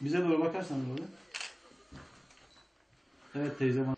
Bize doğru bakarsan böyle. Evet teyzem.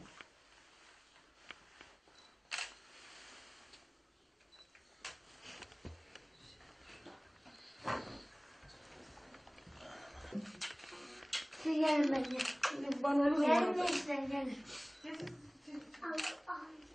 Gelin. Bana? Gelin işte gelin.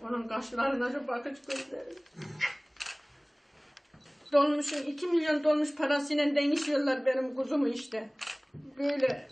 Onun kaşlarına şu bakıcı gözleri. Dolmuşun 2 milyon dolmuş parasıyla değişiyorlar benim kuzumu işte. Böyle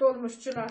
dolmuşçular.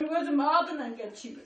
Gözüm ağzına geçiyor.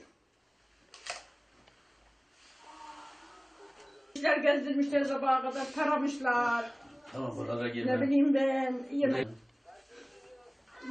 İşler gezdirmişler sabaha kadar taramışlar. Tamam buralara Ne bileyim ben. Yemek.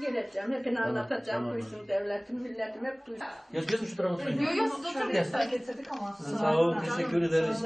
Geleceğim, hepini Tamam, anlatacağım. tamam. Duysun devletim, milletim hep duysun. Gel gözüm şu tarafa oturun. Yok yok, otur. Gel. getirdik ama. Sağ ol, teşekkür ederiz.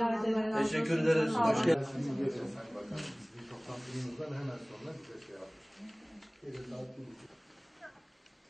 Teşekkür ederiz. Hoş geldin. Bir toplantımızdan hemen sonra bize şey yapmış. Gece saat bir buçuk.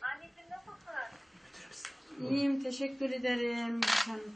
Anneciğim nasılsın? İyiyim, teşekkür ederim. Efendim.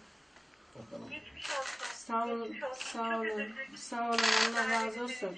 Geçmiş olsun. Sağ olun, sağ olun, sağ olun, Allah razı olsun.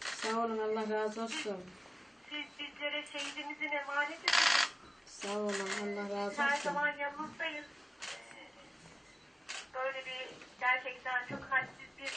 Sağ olun, Allah razı olsun. Siz bizlere şehidimizin emanetiniz. Sağ olun, Allah razı Her olsun. zaman yanınızdayız. Ee, Böyle bir gerçekten çok hadsiz bir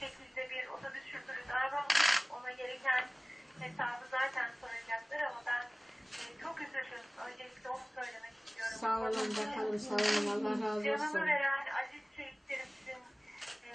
şekilde bir otobüs şoförü davranmış. Ona gereken hesabı zaten soracaklar ama ben e, çok üzüldüm. Öncelikle onu söylemek istiyorum. Sağ olun bakalım, sağ olun, Allah razı olsun. Canını veren aziz şehitlerimizin e,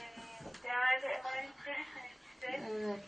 değerli emanetlerisiniz size. Evet,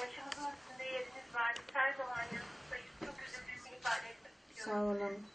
Başımızın üstünde yeriniz var. Biz her zaman yanınızdayız. Çok üzüldüğümü ifade etmek sağ istiyorum. olun.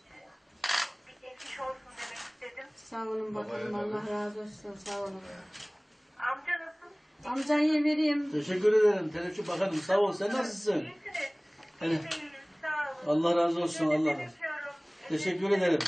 Bir geçmiş olsun demek istedim. Sağ olun bakalım, Allah razı olsun, sağ olun. Amca nasıl? Amcayı vereyim. Teşekkür ederim. Teşekkür bakalım. Sağ ol. Sen nasılsın? İyisiniz. Hani? Sağ olun. Allah razı olsun. Allah Ellerinizden öpüyorum. Teşekkür ederim.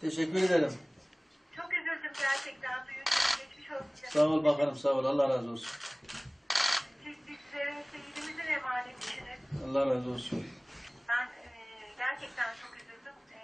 Teşekkür ederim. Çok üzüldüm gerçekten. Duyunca geçmiş olsun. demek Sağ ol bakalım. Sağ ol. Allah razı olsun. Siz emanetisiniz. Allah razı olsun. Ben e, gerçekten çok üzüldüm. E,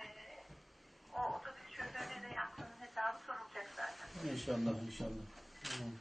o otobüs şoförüne de yaptığının hesabı sorulacak zaten. İnşallah. inşallah. Tamam.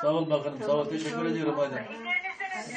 Sağ ol bakalım. Sağ ol. Teşekkür ediyorum. Öpüyorum.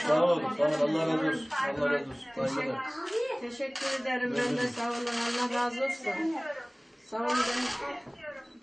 Sağ ol. Sağ ol. Allah razı olsun. Allah razı olsun. Saygılar. Teşekkür ederim, ben de sağ olun, Allah razı olsun. Sağ olun, ben,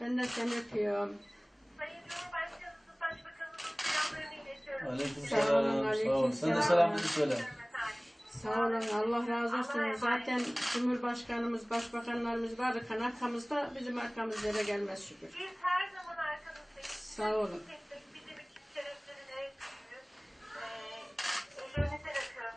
ben de seni öpüyorum. Sayın Cumhurbaşkanımızın, Başbakanımızın selamlarını iletiyorum. Aleyküm Sağ olun. Sağ ol. aleyküm Sen de selam. selamını söyle. Sağ olun, Allah razı olsun. Zaten Cumhurbaşkanımız, başbakanlarımız varken arkamızda, bizim arkamız yere gelmez şükür. Ellerinizden öpüyorum.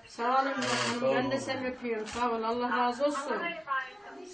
Sağ olun bakalım, ben de seni öpüyorum. Sağ ol, Allah razı olsun. Olun.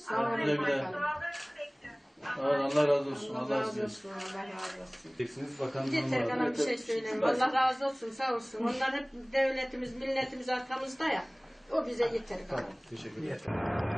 Sağ olun Güle güle. bakalım. Sağ. Allah razı olsun. Allah Allah razı olsun. olsun, Allah razı olsun. Diyeceksiniz bakan Yeter bana bir şey söyleyeyim. Allah razı olsun, sağ olsun. Onlar hep devletimiz, milletimiz arkamızda ya. O bize yeter kadar. Teşekkür ederim.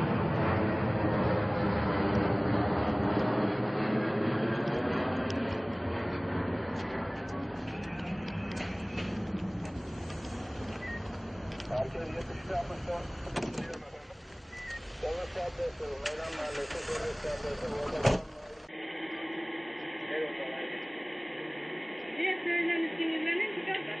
Niye söyleni sinirlenin güzel bak.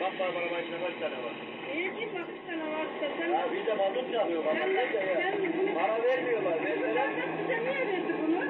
Bak bak bana başına kaç tane var. İyi ki bak sana varsa sen Ya bir de mazot yapıyor bak. Sen- sen Para vermiyorlar. Verseler. bize niye verdi bunu?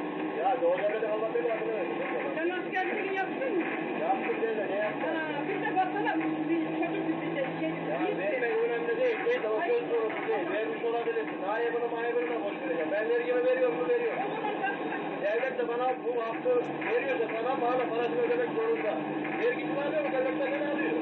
Ya doğru devlete Allah beni akıllı versin. Sen askerliğini yaptın mı? Yaptım dedi. Ne yaptın? Ha, bir de baksana bir çocuk bize şey. Ya vermek önemli değil. Değil de o söz doğrusu değil. Vermiş olabilirsin. Ayıbını mayıbını da boş verecek. Ben vergimi veriyorum mu veriyorum. O zaman baksana. Devlet de bana bu hakkı veriyorsa bana parasını ödemek zorunda. Vergisini alıyor mu? Devlet de beni alıyor.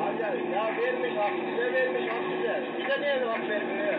Hacer ya vermiş hak size vermiş hak size. Bize niye hak vermiyor?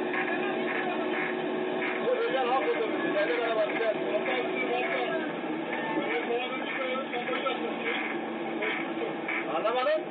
Bu özel hak ödümüzü. Devlet arabası. Anlamadım.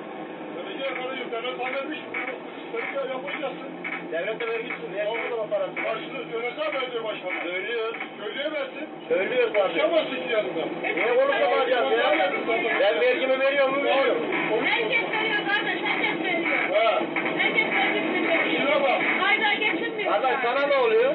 Vereceği parayı devlet vermiş. Vereceği yapacaksın. Devlete vermişsin. Ne yapıyorsun o parası? Başını söylesene belediye başkanı. Söylüyoruz. Söyleyemezsin. Söylüyoruz abi. Konuşamazsın ki yanında. Niye konuşamayacağız ya? Ben vergimi veriyorum mu veriyorum? Herkes veriyor kardeş, herkes veriyor. Ha. Herkes vergisini veriyor. Şuna bak. Ayda geçinmiyor. Kardeş sana ne oluyor?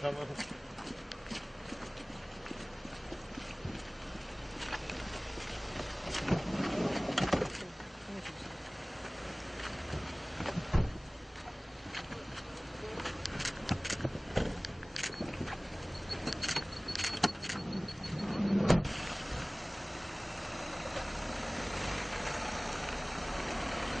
some of us.